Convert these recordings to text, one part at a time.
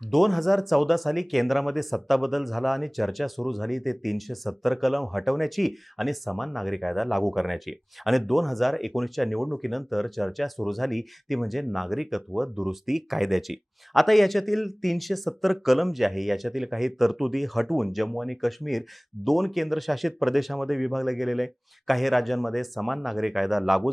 दोन हजार चौदा साली केंद्रामध्ये सत्ताबदल झाला आणि चर्चा सुरू झाली ते तीनशे सत्तर कलम हटवण्याची आणि समान नागरी कायदा लागू करण्याची. आणि दोन हजार एकोणीसच्या निवडणुकीनंतर चर्चा सुरू झाली ती म्हणजे नागरिकत्व दुरुस्ती कायद्याची. आता याच्यातील तीनशे सत्तर कलम जे आहे याच्यातील काही तरतुदी हटवून जम्मू आणि काश्मीर दोन केंद्रशासित प्रदेशामध्ये विभागले गेलेले आहे. काही राज्यांमध्ये समान नागरी कायदा लागू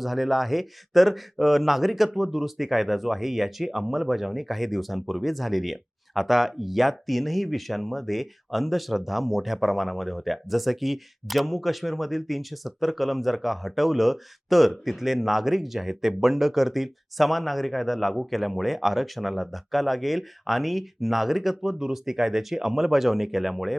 झालेला आहे. तर नागरिकत्व दुरुस्ती कायदा जो आहे याची अंमलबजावणी काही दिवसांपूर्वी झालेली आहे. आता या तीनही विषयांमध्ये अंधश्रद्धा मोठ्या प्रमाणामध्ये होत्या. जसं की जम्मू काश्मीरमधील तीनशे सत्तर कलम जर का हटवलं तर तिथले नागरिक जे आहेत ते बंड करतील. समान नागरी कायदा लागू केल्यामुळे आरक्षणाला धक्का लागेल आणि नागरिकत्व दुरुस्ती कायद्याची अंमलबजावणी केल्यामुळे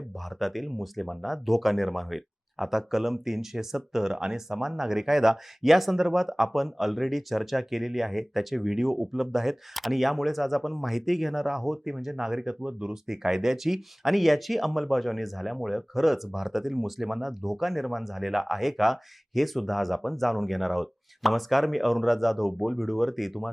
भारतातील मुस्लिमांना धोका निर्माण होईल. आता कलम तीनशे सत्तर आणि समान नागरी कायदा या संदर्भात आपण ऑलरेडी चर्चा केलेली आहे. त्याचे व्हिडिओ उपलब्ध आहेत. आणि यामुळेच आज आपण माहिती घेणार आहोत ती म्हणजे नागरिकत्व दुरुस्ती कायद्याची. आणि याची अंमलबजावणी झाल्यामुळे खरंच भारतातील मुस्लिमांना धोका निर्माण झालेला आहे का? हे सुद्धा आज आपण जाणून घेणार आहोत. नमस्कार मी अरुणराज जाधव. बोल व्हिडिओवरती तुम्हा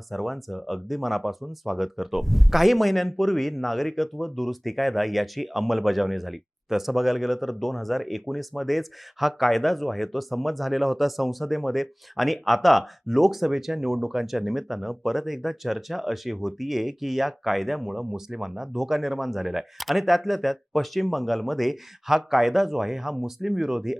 सर्वांचं अगदी मनापासून स्वागत करतो. काही महिन्यांपूर्वी नागरिकत्व दुरुस्ती कायदा याची अंमलबजावणी झाली. तसं बघायला गेलं तर दोन हजार एकोणीसमध्येच हा कायदा जो आहे तो संमत झालेला होता संसदेमध्ये. आणि आता लोकसभेच्या निवडणुकांच्या निमित्तानं परत एकदा चर्चा अशी होतीये की या कायद्यामुळं मुस्लिमांना धोका निर्माण झालेला आहे. आणि त्यातल्या त्यात पश्चिम बंगालमध्ये हा कायदा जो आहे हा मुस्लिम विरोधी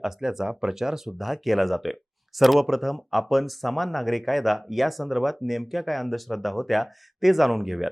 असल्याचा प्रचारसुद्धा केला जातोय. सर्वप्रथम आपण समान नागरी कायदा या संदर्भात नेमक्या काय अंधश्रद्धा होत्या ते जाणून घेऊयात.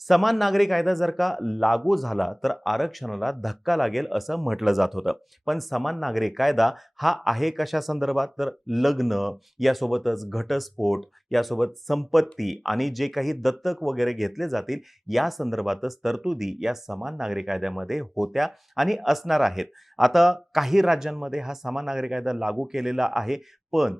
समान नागरी कायदा जर का लागू झाला तर आरक्षणाला धक्का लागेल असं म्हटलं जात होतं. पण समान नागरी कायदा हा आहे कशा संदर्भात? तर लग्न यासोबतच घटस्फोट यासोबत संपत्ती आणि जे काही दत्तक वगैरे घेतले जातील या संदर्भातच तरतुदी या समान नागरी कायद्यामध्ये होत्या आणि असणार आहेत. आता काही राज्यांमध्ये हा समान नागरी कायदा लागू केलेला आहे पण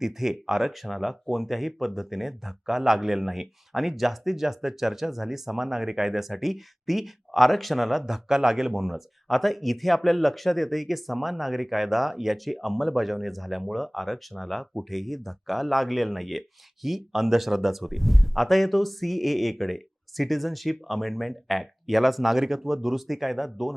तिथे आरक्षणाला कोणत्याही पद्धतीने धक्का लागलेला नाही आणि जास्तीत जास्त चर्चा झाली समान नागरी कायद्यासाठी ती आरक्षणाला धक्का लागेल म्हणूनच. आता इथे आपल्याला लक्षात येते की समान नागरी कायदा याची अंमलबजावणी झाल्यामुळं आरक्षणाला कुठेही धक्का लागलेला नाहीये. ही अंधश्रद्धाच होती. आता येतो सी ए कडे सिटिझनशिप अमेंडमेंट ऍक्ट यालाच नागरिकत्व दुरुस्ती कायदा दोन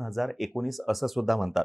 हजार एकोणीस असं सुद्धा म्हणतात.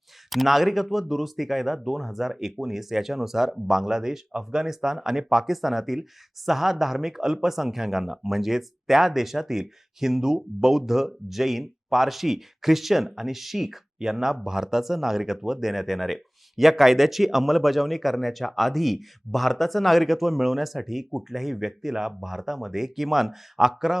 नागरिकत्व दुरुस्ती कायदा दोन हजार एकोणीस याच्यानुसार बांगलादेश अफगाणिस्तान आणि पाकिस्तानातील सहा धार्मिक अल्पसंख्याकांना म्हणजेच त्या देशातील हिंदू बौद्ध जैन पारशी ख्रिश्चन आणि शीख यांना भारताचं नागरिकत्व देण्यात येणार आहे. या कायद्याची अंमलबजावणी करण्याच्या आधी भारताचं नागरिकत्व मिळवण्यासाठी कुठल्याही व्यक्तीला भारतामध्ये किमान अकरा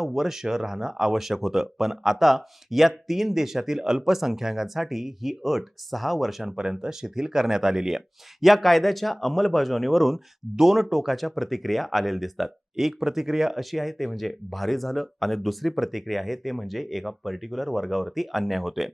वर्ष राहणं आवश्यक होतं. पण आता या तीन देशातील अल्पसंख्याकांसाठी ही अट सहा वर्षांपर्यंत शिथिल करण्यात आलेली आहे. या कायद्याच्या अंमलबजावणीवरून दोन टोकाच्या प्रतिक्रिया आलेल्या दिसतात. एक प्रतिक्रिया अशी आहे ते म्हणजे भारी झालं आणि दुसरी प्रतिक्रिया आहे ते म्हणजे एका पर्टिक्युलर वर्गावरती अन्याय होतोय.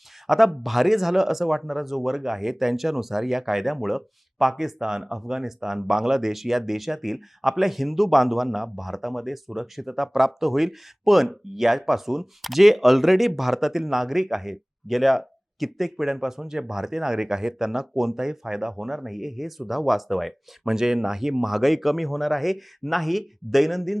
आता भारी झालं असं वाटणारा जो वर्ग आहे त्यांच्यानुसार या कायद्यामुळं पाकिस्तान अफगाणिस्तान बांगलादेश या देशातील आपल्या हिंदू बांधवांना भारतामध्ये सुरक्षितता प्राप्त होईल. पण यापासून जे ऑलरेडी भारतातील नागरिक आहेत गेल्या कित्येक पिढ्यांपासून जे भारतीय नागरिक आहेत त्यांना कोणताही फायदा होणार नाही हे सुद्धा वास्तव आहे. म्हणजे नाही महागाई कमी होणार आहे नाही दैनंदिन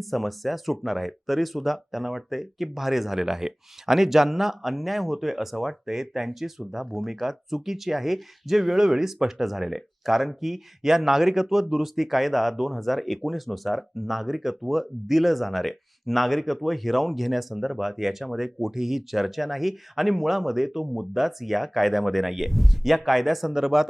समस्या सुटणार आहेत तरी सुद्धा त्यांना वाटतंय की भारी झालेलं आहे. आणि ज्यांना अन्याय होतोय असं वाटतंय त्यांची सुद्धा भूमिका चुकीची आहे जे वेळोवेळी स्पष्ट झालेले आहे. कारण की या नागरिकत्व दुरुस्ती कायदा दोन हजार एकोणीसनुसार नागरिकत्व दिलं जाणार आहे. नागरिकत्व हिरावून घेण्यासंदर्भात याच्यामध्ये कुठेही चर्चा नाही आणि मुळामध्ये तो मुद्दाच या कायद्यामध्ये नाहीये. या कायद्यासंदर्भात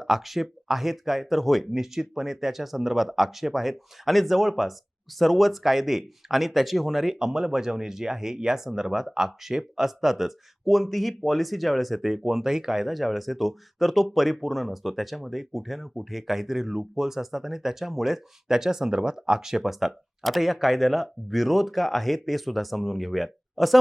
आक्षेप आहेत काय? तर होय निश्चितपणे त्याच्या संदर्भात आक्षेप आहेत. आणि जवळपास सर्वच कायदे आणि त्याची होणारी अंमलबजावणी जी आहे या संदर्भात आक्षेप असतातच. कोणतीही पॉलिसी ज्यावेळेस येते कोणताही कायदा ज्यावेळेस येतो तर तो परिपूर्ण नसतो. त्याच्यामध्ये कुठे ना कुठे काहीतरी लूपहोल्स असतात आणि त्याच्यामुळेच त्याच्या संदर्भात आक्षेप असतात. आता या कायद्याला विरोध का आहे ते सुद्धा समजून घेऊयात. असं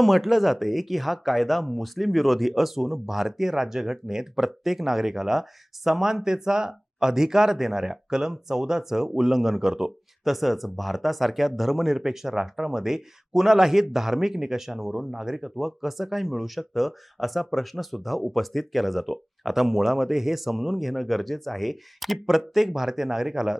म्हटलं जाते की हा कायदा मुस्लिम विरोधी असून भारतीय राज्यघटनेत प्रत्येक नागरिकाला समानतेचा अधिकार देणाऱ्या कलम चौदाचं उल्लंघन करतो. तसंच भारतासारख्या धर्मनिरपेक्ष राष्ट्रामध्ये कुणालाही धार्मिक निकषांवरून नागरिकत्व कसं काय मिळू शकतं असा प्रश्न सुद्धा उपस्थित केला जातो. आता मुळामध्ये हे समजून घेणं गरजेचं आहे की प्रत्येक भारतीय नागरिकाला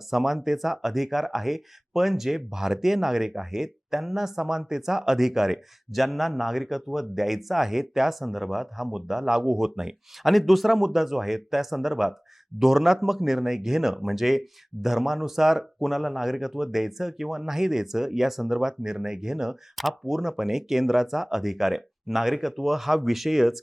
समानतेचा अधिकार आहे पण जे भारतीय नागरिक आहेत त्यांना समानतेचा अधिकार आहे. ज्यांना नागरिकत्व द्यायचं आहे त्या संदर्भात हा मुद्दा लागू होत नाही. आणि दुसरा मुद्दा जो आहे त्या संदर्भात धोरणात्मक निर्णय घेणं म्हणजे धर्मानुसार कुणाला नागरिकत्व द्यायचं किंवा नाही द्यायचं या संदर्भात निर्णय घेणं हा पूर्णपणे केंद्राचा अधिकार आहे. नागरिकत्व हा विषयच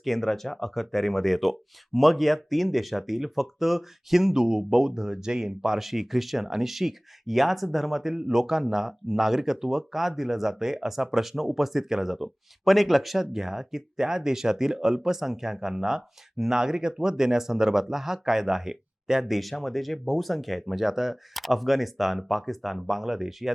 केंद्राच्या अखत्यारीमध्ये येतो. मग या तीन देशातील फक्त हिंदू बौद्ध जैन पारशी ख्रिश्चन आणि शीख याच धर्मातील लोकांना नागरिकत्व का दिलं जातंय असा प्रश्न उपस्थित केला जातो. पण एक लक्षात घ्या की त्या देशातील अल्पसंख्याकांना नागरिकत्व देण्यासंदर्भातला हा कायदा आहे. त्या देशामध्ये जे बहुसंख्य आहेत म्हणजे आता अफगाणिस्तान पाकिस्तान बांगलादेश या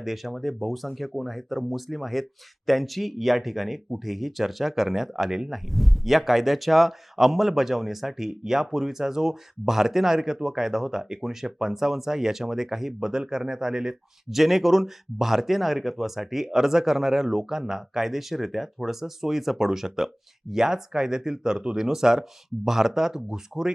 देशामध्ये बहुसंख्य कोण आहेत? तर मुस्लिम आहेत. त्यांची या ठिकाणी कुठेही चर्चा करण्यात आलेली नाही. या कायद्याच्या अंमलबजावणीसाठी यापूर्वीचा जो भारतीय नागरिकत्व कायदा होता एकोणीसशे पंचावन्नचा याच्यामध्ये काही बदल करण्यात आलेले आहेत. जेणेकरून भारतीय नागरिकत्वासाठी अर्ज करणाऱ्या लोकांना कायदेशीररित्या थोडंसं सोयीचं पडू शकतं. याच कायद्यातील तरतुदीनुसार भारतात घुसखोरी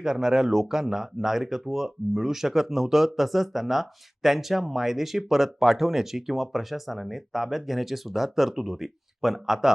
करणाऱ्या लोकांना नागरिकत्व मिळू शकत नव्हतं तसंच त्यांना त्यांच्या मायदेशी परत पाठवण्याची किंवा प्रशासनाने ताब्यात घेण्याची सुद्धा तरतूद होती. पण आता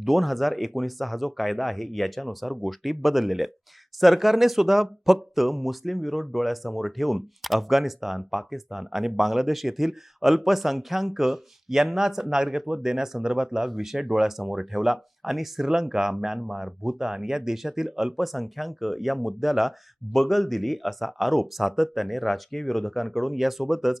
दोन हजार एकोणीसचा हा जो कायदा आहे याच्यानुसार गोष्टी बदललेल्या आहेत. सरकारने सुद्धा फक्त मुस्लिम विरोध डोळ्यासमोर ठेवून अफगाणिस्तान पाकिस्तान आणि बांगलादेश येथील अल्पसंख्याक यांनाच नागरिकत्व देण्यासंदर्भातला विषय डोळ्यासमोर ठेवला आणि श्रीलंका म्यानमार भूतान या देशातील अल्पसंख्याक या मुद्द्याला बगल दिली असा आरोप सातत्याने राजकीय विरोधकांकडून यासोबतच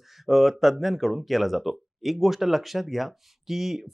तज्ज्ञांकडून केला जातो. एक गोष्ट लक्षात घ्या की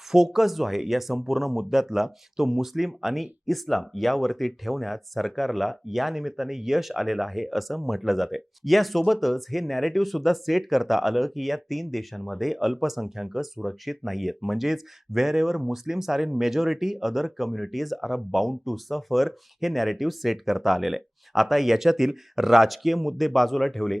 फोकस जो आहे या संपूर्ण मुद्द्यातला तो मुस्लिम आणि इस्लाम यावरती ठेवण्यात सरकारला या निमित्ताने यश आलेलं आहे असं म्हटलं जाते यासोबतच हे नॅरेटिव्ह सुद्धा सेट करता आलं की या तीन देशांमध्ये अल्पसंख्याक सुरक्षित नाहीयेत. म्हणजेच wherever muslims are in majority other communities are a bound to suffer हे नॅरेटिव्ह सेट करता आलेलं आहे. आता याच्यातील राजकीय मुद्दे बाजूला ठेवले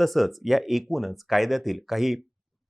तसंच या एकूणच कायद्यातील काही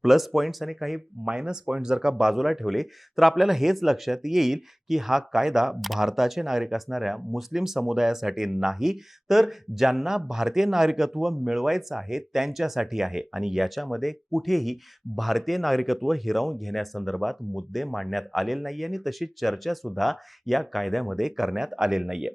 प्लस पॉईंट्स आणि काही मायनस पॉईंट्स जर का बाजूला ठेवले तर आपल्याला हेच लक्षात येईल की हा कायदा भारताचे नागरिक असणाऱ्या मुस्लिम समुदायासाठी नाही तर ज्यांना भारतीय नागरिकत्व मिळवायचं आहे त्यांच्यासाठी आहे. आणि याच्यामध्ये कुठेही भारतीय नागरिकत्व हिरावून घेण्यासंदर्भात मुद्दे मांडण्यात आलेले नाही आणि तशी चर्चासुद्धा या कायद्यामध्ये करण्यात आलेली आहे